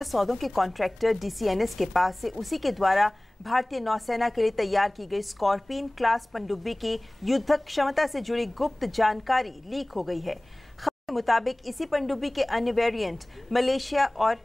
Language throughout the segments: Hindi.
सौदों के कॉन्ट्रैक्टर डीसीएनएस के पास से उसी के द्वारा भारतीय नौसेना के लिए तैयार की गई स्कॉर्पियन क्लास पनडुब्बी की युद्धक क्षमता से जुड़ी गुप्त जानकारी लीक हो गई है। खबर के मुताबिक इसी पनडुब्बी के अन्य वेरिएंट मलेशिया और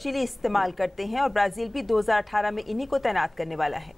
चिली इस्तेमाल करते हैं और ब्राज़ील भी 2018 में इन्हीं को तैनात करने वाला है।